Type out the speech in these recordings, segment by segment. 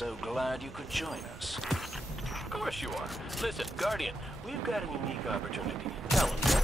So glad you could join us. Of course you are. Listen, Guardian, we've got a unique opportunity. Tell us.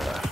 Uh,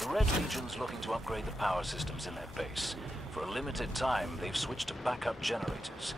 the Red Legion's looking to upgrade the power systems in their base. For a limited time, they've switched to backup generators.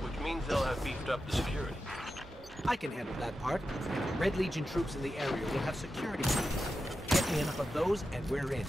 Which means they'll have beefed up the security. I can handle that part. Red Legion troops in the area will have security. Get me enough of those, and we're in.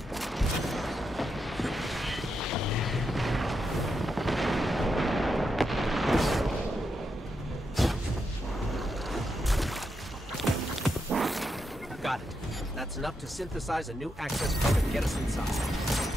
Got it. That's enough to synthesize a new access code and get us inside.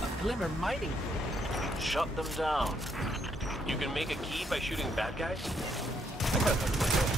A Glimmer mining Shut them down. You can make a key by shooting bad guys? I got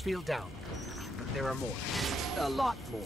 Force field down. But there are more. A lot more.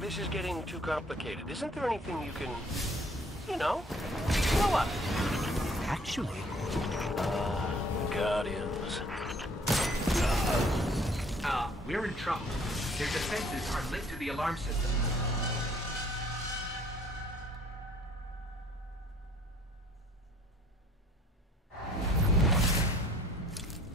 this is getting too complicated. Isn't there anything you can... You know, blow up? Actually, Guardians. uh, we're in trouble. Their defenses are linked to the alarm system.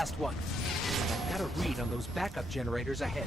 Last one. I've got a read on those backup generators ahead.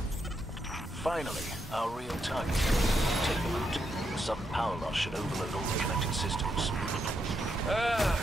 Finally, our real target. Take them out. The sudden power loss should overload all the connected systems. Ah,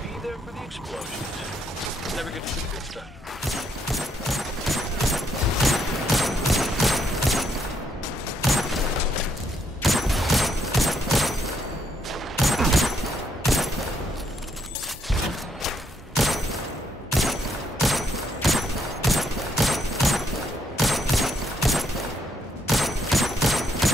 be there for the explosions. Never get to see good stuff.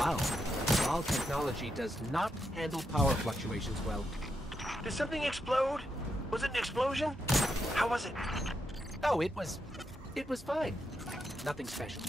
Wow. All technology does not handle power fluctuations well. Did something explode? Was it an explosion? How was it? Oh, it was... it was fine. Nothing special.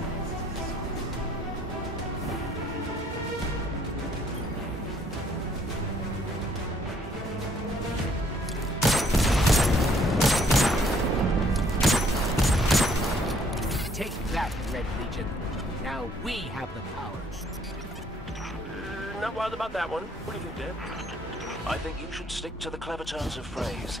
Clever turns of phrase.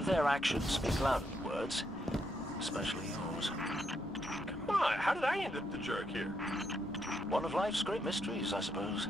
Their actions speak louder than words. Especially yours. Come on, how did I end up the jerk here? One of life's great mysteries, I suppose.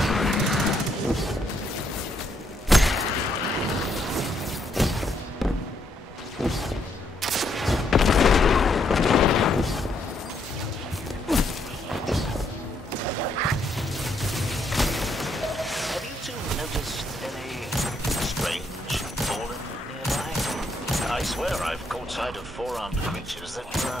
Four-armed creatures that were,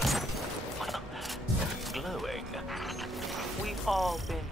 well, glowing. We've all been.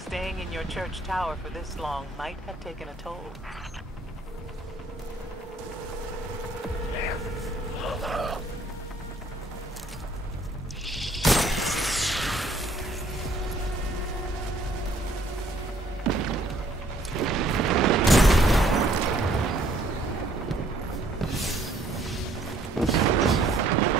Staying in your church tower for this long might have taken a toll.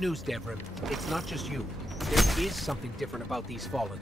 News, Devrim. It's not just you. There is something different about these Fallen.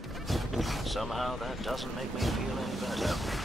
Somehow that doesn't make me feel any better.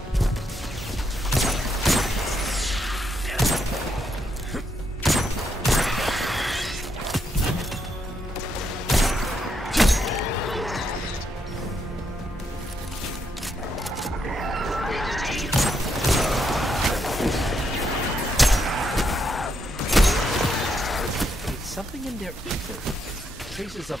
Traces of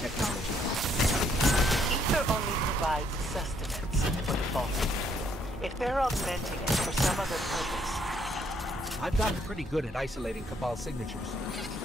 technology. Ether only provides sustenance for the Fallen. If they're augmenting it for some other purpose, I've gotten pretty good at isolating Cabal signatures.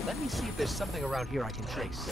Let me see if there's something around here I can trace.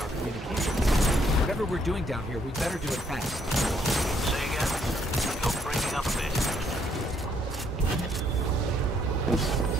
our communication. Whatever we're doing down here, we better do it fast. Say again? You're breaking up a bit.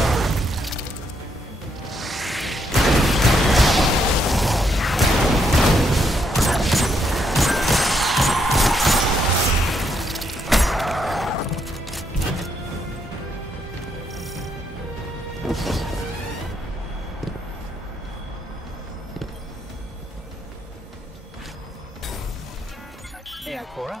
Hey, Ikora.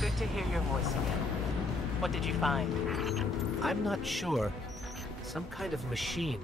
Good to hear your voice again. What did you find? I'm not sure. Some kind of machine.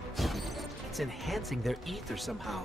It's enhancing their ether somehow.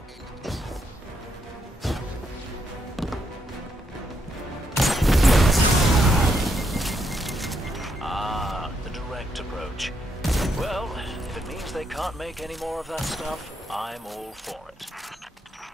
Ah, the direct approach. Well, if it means they can't make any more of that stuff, I'm all for it.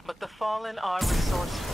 But the Fallen are resourceful.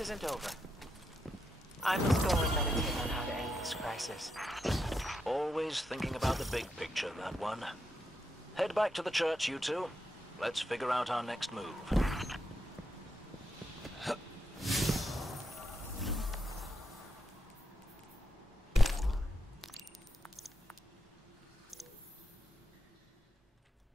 Isn't over. I must go and meditate on how to end this crisis. Always thinking about the big picture, that one. Head back to the church, you two. Let's figure out our next move.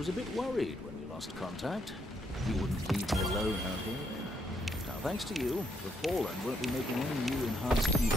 Was a bit worried when we lost contact. You wouldn't leave me alone out here. Now, thanks to you, the Fallen won't be making any new enhanced ether.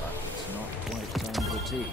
But it's not quite time for tea.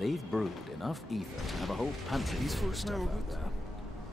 They've brewed enough ether to have a whole pantry full of stuff out there.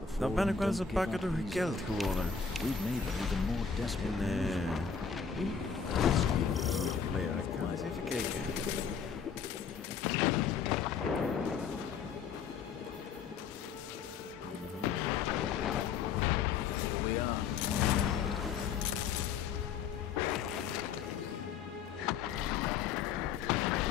The Fallen don't give up easily. We've made them even more desperate. En...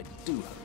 I do hope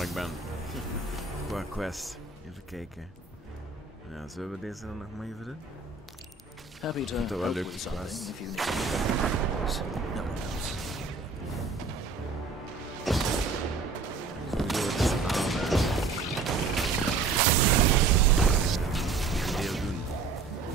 waar ik ben. Qua quest. Even kijken. Ja, zullen we deze dan nog maar even doen? Happy to Toch wel leuk with something plaatsen. if you need some No one else. Sowieso het is aan. Deel doen.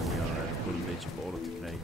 Om ja, gewoon een beetje op orde te krijgen.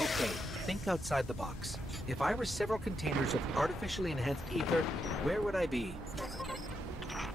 Okay, think outside the box. If I were several containers of artificially enhanced ether, where would I be?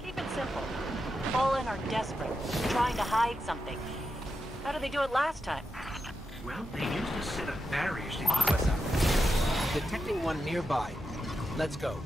Keep it simple. Fallen are desperate, trying to hide something. How did they do it last time? Well, they used a set of barriers to keep us out. Detecting one nearby. Let's go.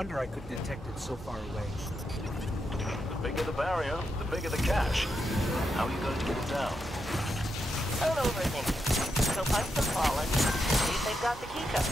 Wonder I could detect it so far away. The bigger the barrier, the bigger the cache. How are you going to get it down? Don't overthink it. Go punch the Fallen, see if they've got the key code.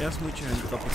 Eerst moet je hun trappen.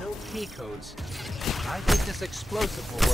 No key codes. I think this explosive will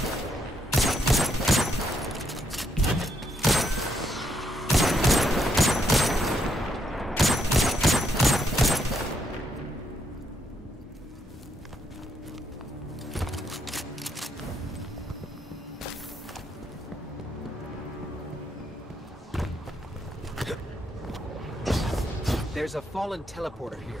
There's a fallen teleporter here.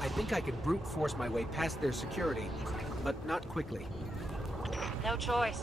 I think I can brute force my way past their security, but not quickly. No choice.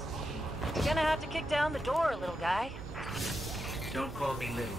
You're gonna have to kick down the door, little guy. Don't call me little.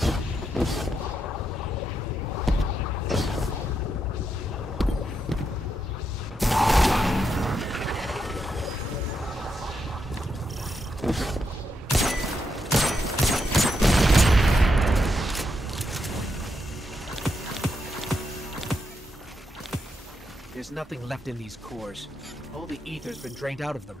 Nothing left in these cores. All the ether's been drained out of them.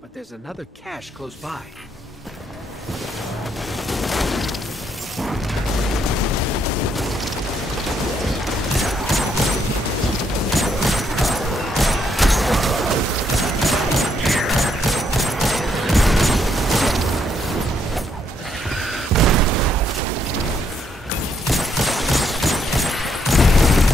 But there's another cache close by.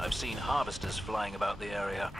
I've seen harvesters flying about the area.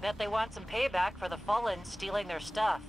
Bet they want some payback for the Fallen stealing their stuff.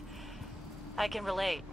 I can relate.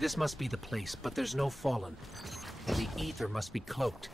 This must be the place, but there's no fallen. The ether must be cloaked.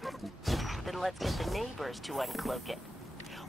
Then let's get the neighbors to uncloak it.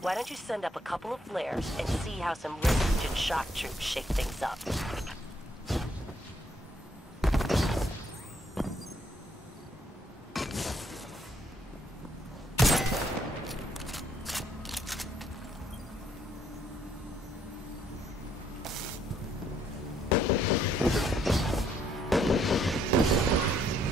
Why don't you send up a couple of flares and see how some Red Legion shock troops shake things up?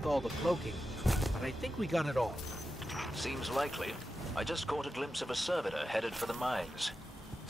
With all the cloaking, but I think we got it all. Seems likely. I just caught a glimpse of a servitor headed for the mines.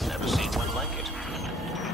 Never seen one like it.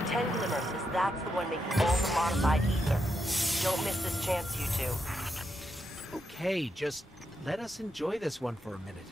Ten Glimmer says that's the one making all the modified ether. Don't miss this chance, you two. Okay, just let us enjoy this one for a minute.